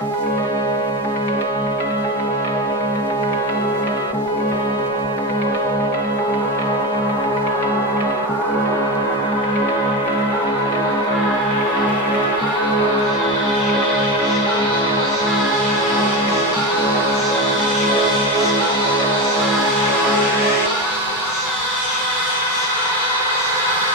Música